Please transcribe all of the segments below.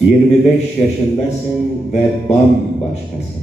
25 yaşındasın ve bambaşkasın.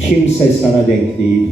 Kimse sana denk değil.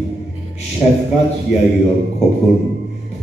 Şefkat yayıyor kokun,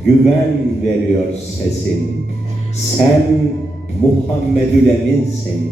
güven veriyor sesin. Sen Muhammedül Emin'sin.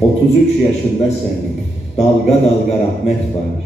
33 yaşındasın. Dalga dalga rahmet var.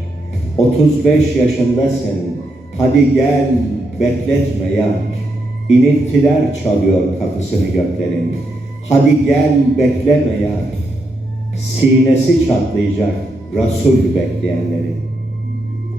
35 yaşındasın. Hadi gel bekletme yar. İniltiler çalıyor kapısını göklerin. Hadi gel bekleme yar. Sinesi çatlayacak Resul bekleyenlerin.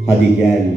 Hadi gel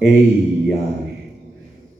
ey yar.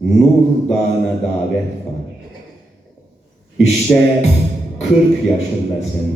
Nur dağına davet var. İşte 40 yaşındasın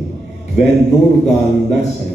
ve Nur Dağı'ndasın.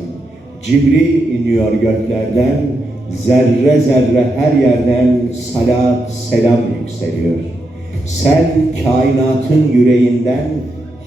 Cibril iniyor göklerden, zerre zerre her yerden salat selam yükseliyor. Sen kainatın yüreğinden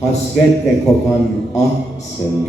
hasretle kopan ahsın.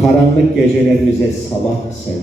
Karanlık gecelerimize sabahsın.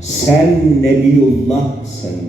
Sen Nebiyullah'sın.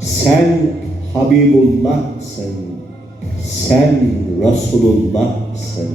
Sen Habibullah'sın. Sen Resulullah'sın.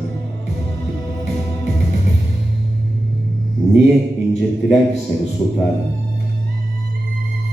Niye incittiler ki seni sultanım?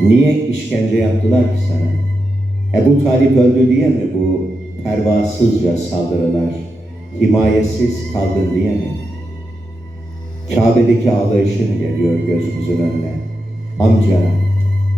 Niye işkence yaptılar ki sana? Ebu Talip öldü diye mi bu pervasızca saldırılar? Himayesiz kaldın diye mi? Kabe'deki ağlayışın geliyor gözümüzün önüne. Amca,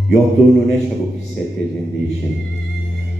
yokluğunu ne çabuk hissettirdin diyişin.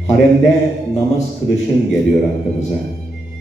Haremde namaz kılışın geliyor aklımıza.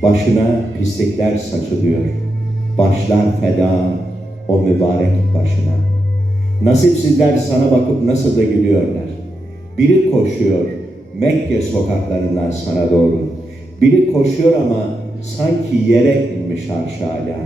Başına pislikler saçılıyor. Başlar feda o mübarek başına. Nasipsizler sana bakıp nasıl da gülüyorlar. Biri koşuyor Mekke sokaklarından sana doğru. Biri koşuyor ama sanki yere inmiş aşağıya.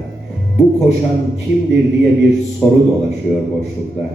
Bu koşan kimdir diye bir soru dolaşıyor boşlukta.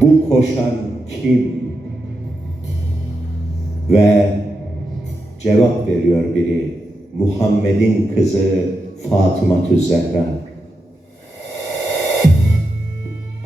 Bu koşan kim? Ve cevap veriyor biri. Muhammed'in kızı Fatıma Zehra.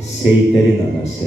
Seyitlerin anası.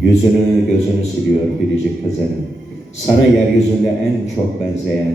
Yüzünü gözünü siliyor biricik kızının. Sana yeryüzünde en çok benzeyen,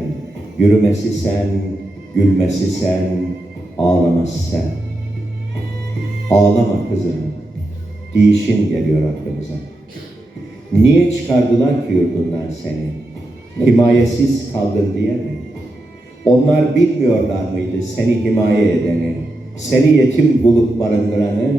yürümesi sen, gülmesi sen, ağlaması sen. Ağlama kızım, dişin geliyor aklımıza. Niye çıkardılar ki yurdundan seni? Himayesiz kaldın diye mi? Onlar bilmiyorlar mıydı seni himaye edeni, seni yetim bulup barındıranı,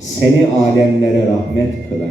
seni alemlere rahmet kılanı?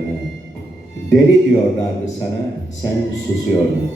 Deli diyorlardı sana, sen susuyordun.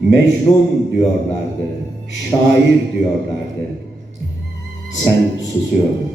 Mecnun diyorlardı, şair diyorlardı. Sen susuyordun.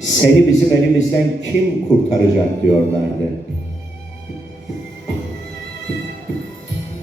Seni bizim elimizden kim kurtaracak diyorlardı.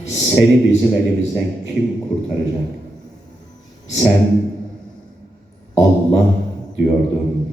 Seni bizim elimizden kim kurtaracak? Sen Allah diyordun.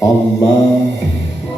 Allah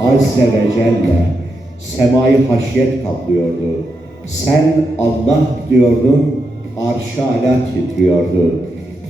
Azze ve Celle semayı haşyet kaplıyordu. Sen Allah diyordun, arşa ala titriyordu.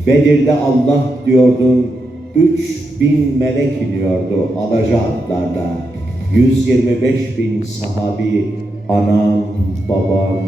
Bedir'de Allah diyordun, üç bin melek iniyordu alaca atlarda. 125 bin sahabi anam, babam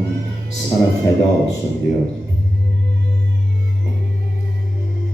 sana feda olsun diyordu.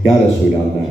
Ya Resulallah,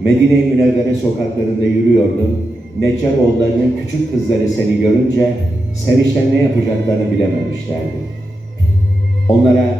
Medine-i Münevvere sokaklarında yürüyordun. Neccaroğullarının küçük kızları seni görünce sevinçten ne yapacaklarını bilememişlerdi. Onlara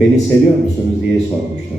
beni seviyor musunuz diye sormuştum.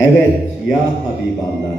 Evet ya Habiballah,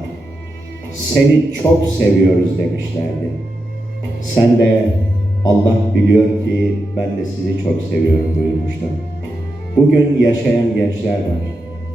seni çok seviyoruz demişlerdi. Sen de Allah biliyor ki ben de sizi çok seviyorum buyurmuştun. Bugün yaşayan gençler var.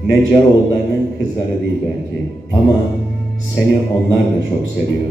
Neccaroğullarının kızları değil belki ama seni onlar da çok seviyor.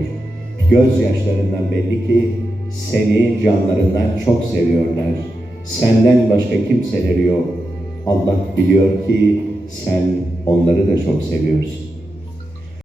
Gözyaşlarından belli ki seni canlarından çok seviyorlar. Senden başka kimseleri yok. Allah biliyor ki sen onları da çok seviyorsun.